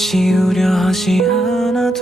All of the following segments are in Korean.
지우려 하지 않아도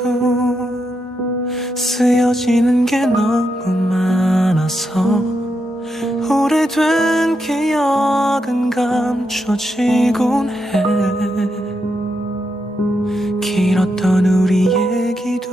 쓰여지는 게 너무 많아서 오래된 기억은 감춰지곤 해. 길었던 우리 얘기도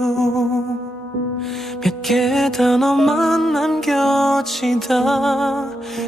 몇 개 단어만 남겨지다.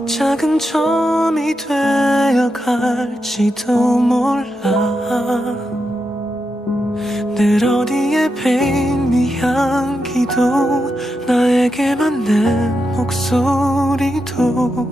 작은 점이 되어 갈지도 몰라 늘 어디에 배인 네 향기도 나에게만 내 목소리도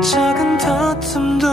작은 다툼도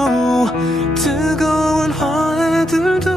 뜨거운 화해들도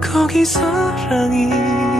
거기 사랑이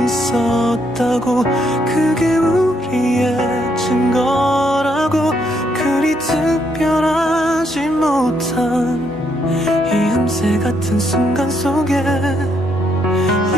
있었다고 그게 우리의 증거라 같은 순간 속에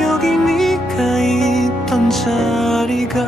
여기 네가 있던 자리가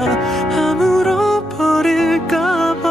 아물어 버릴까봐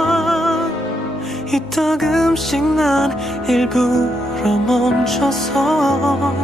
이따금씩 난 일부러 멈춰서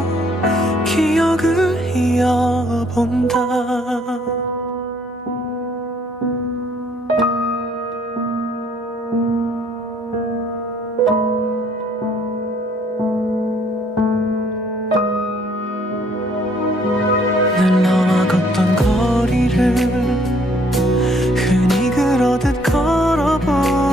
기억을 이어본다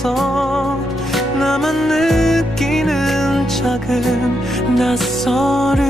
걸어보았어 나만 느끼는 작은 낯설음.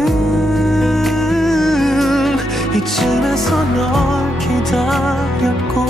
이쯤에서 널 기다렸고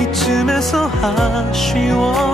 이쯤에서 아쉬워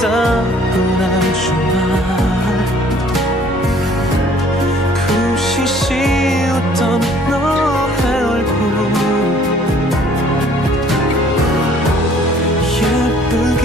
따분한 주말. 푸시시 웃던 너의 얼굴. 예쁘게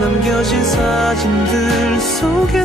남겨진 사진들 속에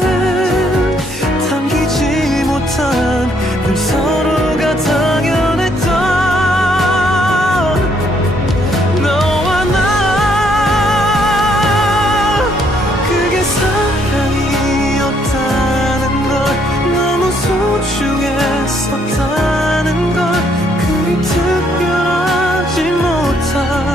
담기지 못한 늘 서로가 당연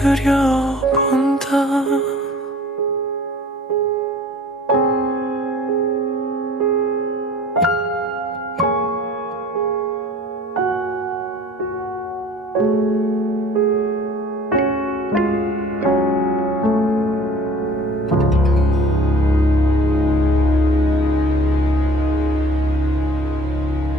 그려본다